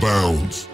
bounds.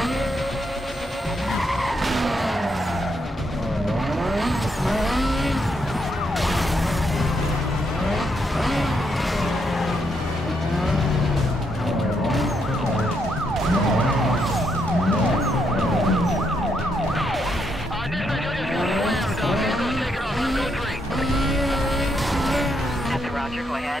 Roger, go ahead.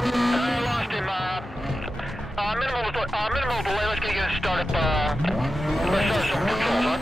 I lost him. Uh, uh, minimal, uh, minimal delay. Let's get you started. Uh, let's start some controls, huh?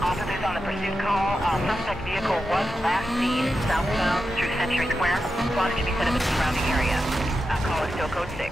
Officers on the pursuit call. Uh, suspect vehicle was last seen southbound through Century Square. Squad should be set up in the surrounding area. Uh, call is still code 6.